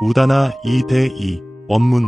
우다나 2대2 원문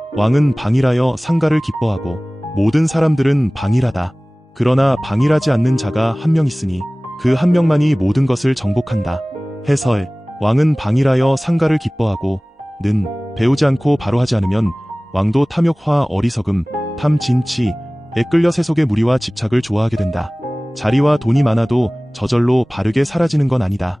왕은 방일하여 상가를 기뻐하고 모든 사람들은 방일하다. 그러나 방일하지 않는 자가 한 명 있으니 그 한 명만이 모든 것을 정복한다. 해설 왕은 방일하여 상가를 기뻐하고 는 배우지 않고 바로 하지 않으면 왕도 탐욕화 어리석음 탐 진치 에 끌려 세속의 무리와 집착을 좋아하게 된다. 자리와 돈이 많아도 저절로 바르게 사라지는 건 아니다.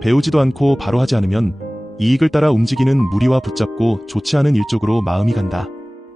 배우지도 않고 바로 하지 않으면 이익을 따라 움직이는 무리와 붙잡고 좋지 않은 일 쪽으로 마음이 간다.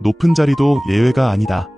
높은 자리도 예외가 아니다.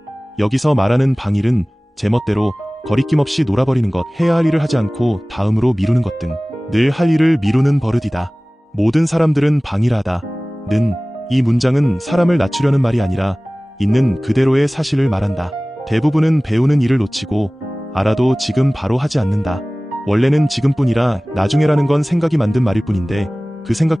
여기서 말하는 방일은 제멋대로 거리낌 없이 놀아버리는 것, 해야 할 일을 하지 않고 다음으로 미루는 것 등 늘 할 일을 미루는 버릇이다. 모든 사람들은 방일하다. 는 이 문장은 사람을 낮추려는 말이 아니라 있는 그대로의 사실을 말한다. 대부분은 배우는 일을 놓치고 알아도 지금 바로 하지 않는다. 원래는 지금뿐이라 나중에라는 건 생각이 만든 말일 뿐인데 그 생각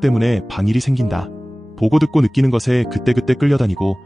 때문에 방일이 생긴다. 보고 듣고 느끼는 것에 그때그때 끌려다니고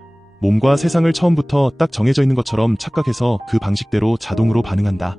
몸과 세상을 처음부터 딱 정해져 있는 것처럼 착각해서 그 방식대로 자동으로 반응한다.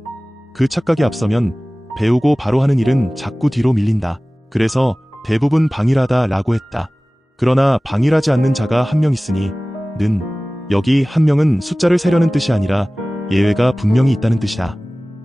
그 착각이 앞서면 배우고 바로 하는 일은 자꾸 뒤로 밀린다. 그래서 대부분 방일하다 라고 했다. 그러나 방일하지 않는 자가 한 명 있으니 는 여기 한 명은 숫자를 세려는 뜻이 아니라 예외가 분명히 있다는 뜻이다.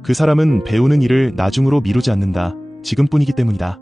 그 사람은 배우는 일을 나중으로 미루지 않는다. 지금뿐이기 때문이다.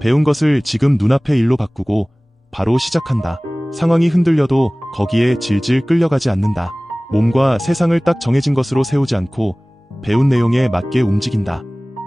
배운 것을 지금 눈앞의 일로 바꾸고 바로 시작한다. 상황이 흔들려도 거기에 질질 끌려가지 않는다. 몸과 세상을 딱 정해진 것으로 세우지 않고 배운 내용에 맞게 움직인다.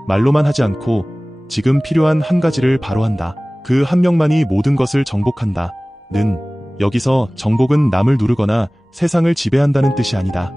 말로만 하지 않고 지금 필요한 한 가지를 바로 한다. 그 한 명만이 모든 것을 정복한다. 는 여기서 정복은 남을 누르거나 세상을 지배한다는 뜻이 아니다.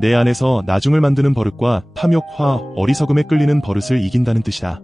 내 안에서 나중을 만드는 버릇과 탐욕화, 어리석음에 끌리는 버릇을 이긴다는 뜻이다.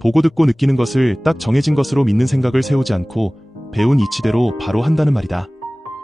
보고 듣고 느끼는 것을 딱 정해진 것으로 믿는 생각을 세우지 않고 배운 이치대로 바로 한다는 말이다.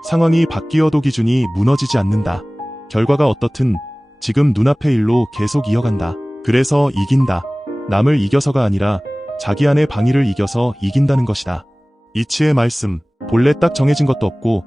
상황이 바뀌어도 기준이 무너지지 않는다. 결과가 어떻든 지금 눈앞의 일로 계속 이어간다. 그래서 이긴다. 남을 이겨서가 아니라 자기 안의 방위를 이겨서 이긴다는 것이다. 이치의 말씀, 본래 딱 정해진 것도 없고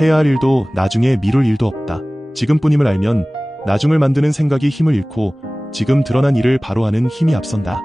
해야 할 일도 나중에 미룰 일도 없다. 지금뿐임을 알면 나중을 만드는 생각이 힘을 잃고 지금 드러난 일을 바로 하는 힘이 앞선다.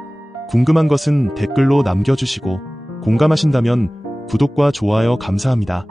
궁금한 것은 댓글로 남겨주시고 공감하신다면 구독과 좋아요 감사합니다.